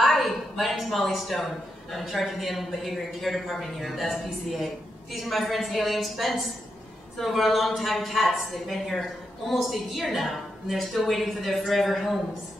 Hi, my name is Molly Stone. I'm in charge of the Animal Behavior and Care Department here at the SPCA. These are my friends Haley and Spence, some of our longtime cats. They've been here almost a year now, and they're still waiting for their forever homes.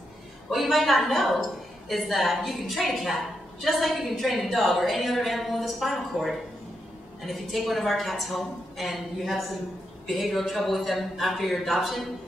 What you might not know is that you can train a cat, just like you can train a dog or any other animal with a spinal cord. And if you take one of our cats home and you have some behavioral trouble with them after your adoption,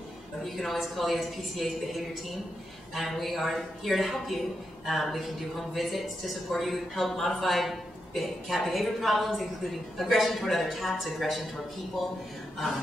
you can always call the SPCA's behavior team and we are here to help you. Um, we can do home visits to support you, help modify cat behavior problems, including aggression toward other cats, aggression toward people, um,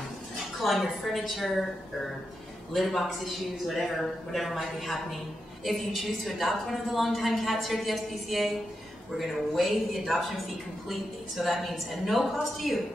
clawing your furniture, or litter box issues, whatever, whatever might be happening. If you choose to adopt one of the longtime cats here at the SPCA, we're going to waive the adoption fee completely. So that means at no cost to you,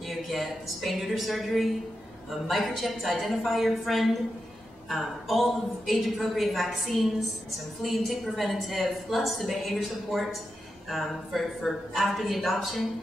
you get the spay neuter surgery, a microchip to identify your friend, um, all age-appropriate vaccines, some flea and tick preventative, plus the behavior support um, for, for after the adoption.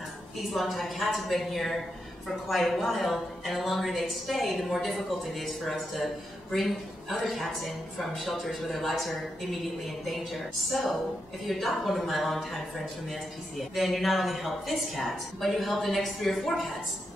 Uh, these long-time cats have been here for quite a while, and the longer they stay, the more difficult it is for us to bring other cats in from shelters where their lives are immediately in danger. So, if you adopt one of my longtime friends from the SPCA, then you not only help this cat, but you help the next three or four cats,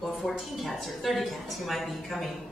or 14 cats, or 30 cats who might be coming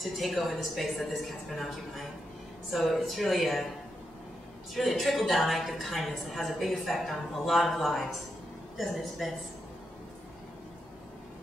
to take over the space that this cat's been occupying. So it's really a it's really a trickle down act of kindness that has a big effect on a lot of lives, doesn't it, Spence?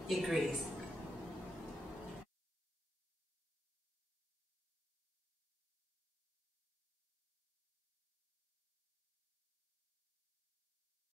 He agrees.